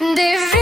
There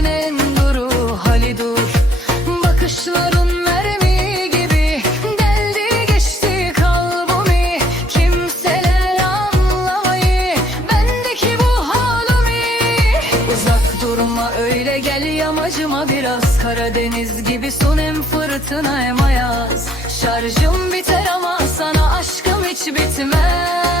yamacıma biraz Karadeniz gibi sun hem fırtına hem ayaz Şarjım biter ama sana aşkım hiç bitmez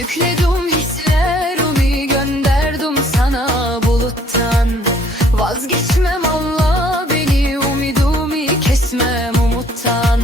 Yükledim hislerimi gönderdim sana buluttan. Vazgeçmem Allah beni umidumi kesmem umuttan.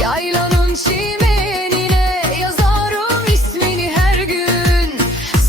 Yaylanın çimenine yazarım ismini her gün.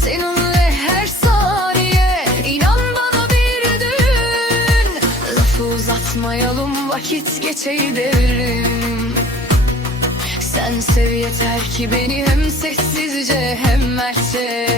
Seninle her saniye inan bana bir düğün Lafı uzatmayalım vakit geçey devrim sen sev yeter ki beni hem sessizce hem mertçe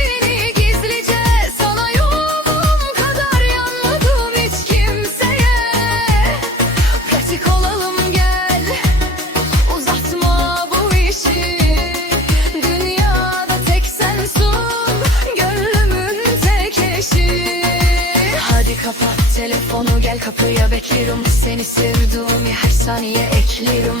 Hadi kapat telefonu gel kapıya. Beklerim Seni sevdiğimi her saniye eklerim